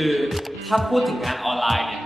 คือถ้าพูดถึงงานออนไลน์เนี่ย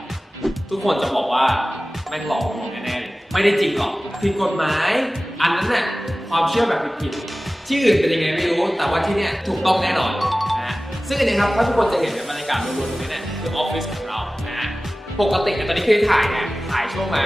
ทุกคนจะบอกว่าแม่งหลอกลวงแน่ๆเลยไม่ได้จริงหรอกผิดกฎหมาย อันนั้นน่ะความเชื่อแบบผิดๆที่อื่นเป็นยังไงไม่รู้ แต่ว่าที่เนี่ยถูกต้องแน่นอนนะฮะซึ่งอันนี้ครับถ้าทุกคนจะเห็นในบรรยากาศรวมๆตรงนี้เนี่ยคือออฟฟิศของเรานะฮะปกติเนี่ตอนนี้คือถ่ายเนี่ยถ่ายช่วงมา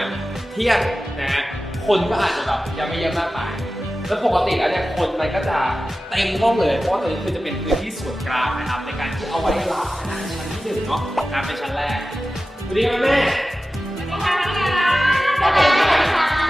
เที่ยงนะฮะคนก็อาจจะแบบยังไม่เยอะมากมาย แล้วปกติแล้วเนี่ยคนมันก็จะเต็มห้องเลย เพราะว่าตัวนี้คือจะเป็นพื้นที่ส่วนกลางนะครับ ในการที่เอาไว้รับนะฮะชั้นที่หนึ่งเนาะนะเป็นชั้นแรกสวัสดีครับแม่ครับผม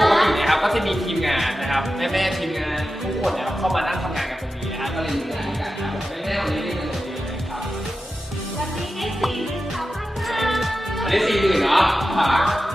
ปกติเนี่ยครับก็จะมีทีมงานนะครับแม่แม่ๆทีมงานทุกคนเนี่ยเข้ามานั่งทำงานกันตรงนี้นะครับก็เลยมีงานกันนะครับแม่แม่ๆวันนี้ได้เงินเดือนเดือนไหนครับอันนี้สี่หมื่นเนาะ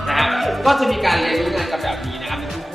นะฮะก็จะมีการเรียนรู้งานกันแบบ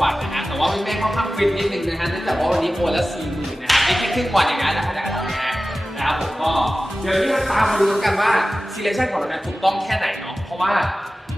วันนะฮะแต่ว่าแม่แม่ค่อนข้างฟิตนิดนึงนะฮะเนื่องจากว่าวันนี้โอนและสี่หมื่นนะครับนี่แค่ครึ่งวันอย่างนั้นนะครับจากการทำงานนะครับผมก็เดี๋ยวนี้มาตามมาดูกันว่า selection ของเราเนี่ยถูกต้องแค่ไหนเนาะเพราะว่า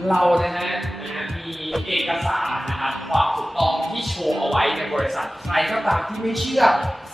เรานะฮะนะฮะมีเอกสารนะครับความถูกต้องที่โชว์เอาไว้ในบริษัทใครก็ตามที่ไม่เชื่อ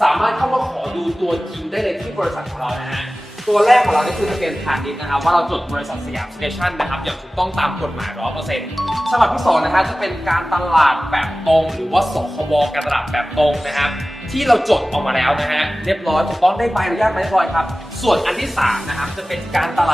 สามารถเข้ามาขอดูตัวจริงได้เลยที่บริษัทของเรานะฮะ ตัวแรกของเรานี่คือทะเบียนพาณิชย์นะครับว่าเราจดบริษัทสยามสเตชันนะครับอย่างถูกต้องตามกฎหมายร้อเปอร์เซ็นต์ฉบับที่สองนะฮะจะเป็นการตลาดแบบตรง หรือว่าสคบการตลาดแบบตรงนะครับที่เราจดออกมาแล้วนะฮะเรียบร้อยถูกต้องได้ใบอนุญาตมเรียบร้อยครับ ส่วนอันที่สามนะครับจะเป็นการตลาด